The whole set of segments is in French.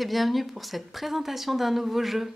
et bienvenue pour cette présentation d'un nouveau jeu.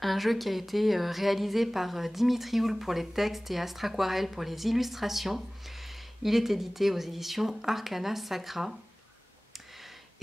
Un jeu qui a été euh, réalisé par euh, Dimitri Houl pour les textes et Astraquarelle pour les illustrations. Il est édité aux éditions Arcana Sacra.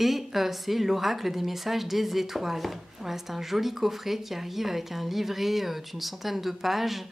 Et euh, c'est l'oracle des messages des étoiles. Voilà, c'est un joli coffret qui arrive avec un livret d'une centaine de pages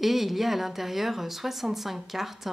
et il y a à l'intérieur 65 cartes.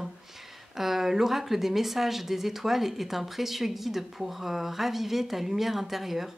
L'oracle des messages des étoiles est un précieux guide pour raviver ta lumière intérieure.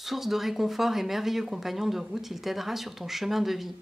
Source de réconfort et merveilleux compagnon de route, il t'aidera sur ton chemin de vie.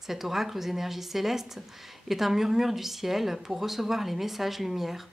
Cet oracle aux énergies célestes est un murmure du ciel pour recevoir les messages lumière.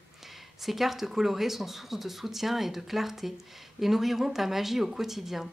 Ces cartes colorées sont source de soutien et de clarté et nourriront ta magie au quotidien.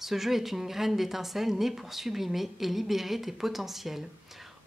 Ce jeu est une graine d'étincelle née pour sublimer et libérer tes potentiels.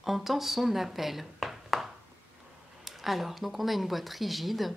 Entends son appel. Alors, donc on a une boîte rigide.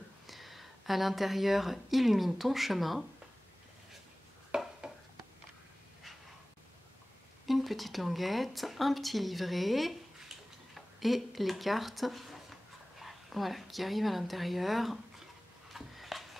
À l'intérieur, illumine ton chemin. Petite languette, un petit livret et les cartes voilà, qui arrivent à l'intérieur.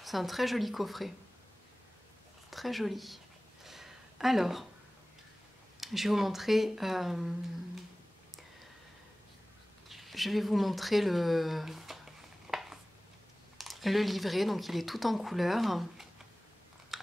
C'est un très joli coffret. Très joli. Alors, je vais vous montrer euh, je vais vous montrer le, le livret. Donc il est tout en couleur.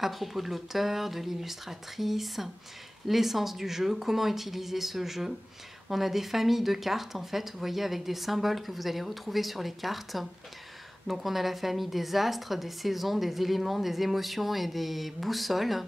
À propos de l'auteur, de l'illustratrice, l'essence du jeu, comment utiliser ce jeu. On a des familles de cartes en fait, vous voyez, avec des symboles que vous allez retrouver sur les cartes. Donc on a la famille des astres, des saisons, des éléments, des émotions et des boussoles.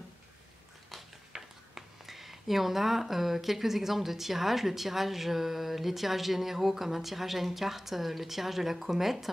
Et on a euh, quelques exemples de tirages, le tirage, euh, les tirages généraux comme un tirage à une carte, euh, le tirage de la comète,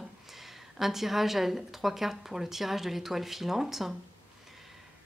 un tirage à trois cartes pour le tirage de l'étoile filante,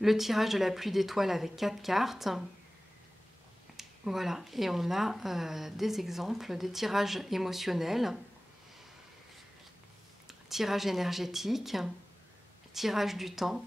le tirage de la pluie d'étoiles avec quatre cartes. Voilà, et on a des exemples, des tirages émotionnels, tirage énergétique, tirage du temps,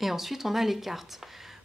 et ensuite on a les cartes.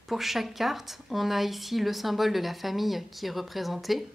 Pour chaque carte, on a ici le symbole de la famille qui est représenté.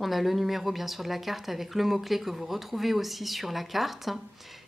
On a le numéro bien sûr de la carte avec le mot-clé que vous retrouvez aussi sur la carte.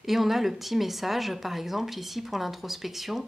Et on a le petit message, par exemple ici pour l'introspection,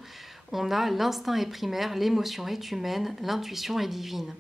on a l'instinct est primaire, l'émotion est humaine, l'intuition est divine.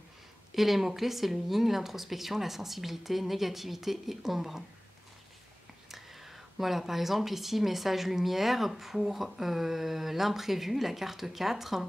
Et les mots-clés, c'est le yin, l'introspection, la sensibilité, négativité et ombre. Voilà, par exemple ici, message lumière pour euh, l'imprévu, la carte 4.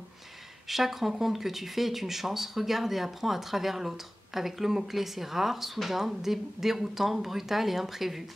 Chaque rencontre que tu fais est une chance. Regarde et apprends à travers l'autre. Avec le mot-clé, c'est rare, soudain, déroutant, brutal et imprévu.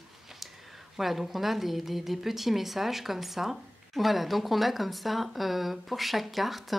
Voilà, donc on a des, petits messages comme ça. Voilà, donc on a comme ça euh, pour chaque carte.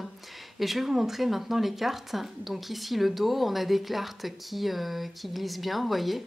Et je vais vous montrer maintenant les cartes. Donc ici le dos, on a des cartes qui, euh, glissent bien, vous voyez.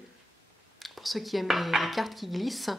Pour ceux qui aiment les, cartes qui glissent.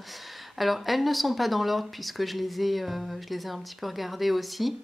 Alors elles ne sont pas dans l'ordre puisque je les, ai, euh, je les ai un petit peu regardées aussi.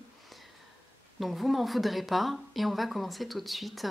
Donc vous m'en voudrez pas et on va commencer tout de suite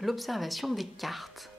l'observation des cartes.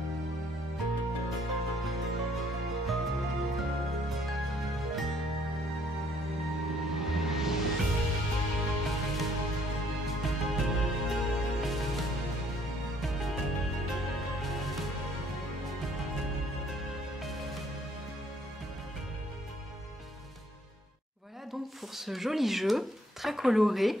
Donc pour ce joli jeu, très coloré,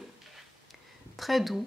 très doux,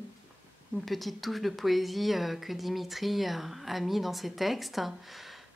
une petite touche de poésie euh, que Dimitri a, mis dans ses textes.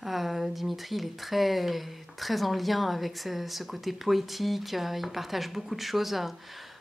Euh, Dimitri, il est très, très en lien avec ce, côté poétique, euh, il partage beaucoup de choses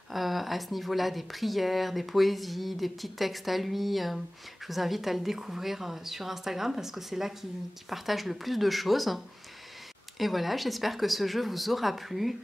à ce niveau-là, des prières, des poésies, des petits textes à lui. je vous invite à le découvrir sur Instagram parce que c'est là qu'il partage le plus de choses. Et voilà, j'espère que ce jeu vous aura plu.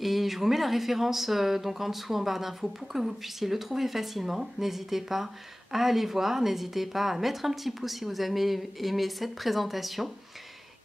Et je vous mets la référence euh, donc en dessous en barre d'infos pour que vous puissiez le trouver facilement. N'hésitez pas à aller voir, n'hésitez pas à mettre un petit pouce si vous avez aimé cette présentation.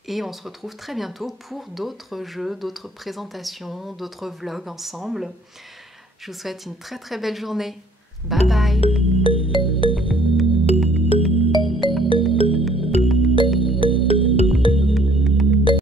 Et on se retrouve très bientôt pour d'autres jeux, d'autres présentations, d'autres vlogs ensemble. Je vous souhaite une très très belle journée. Bye bye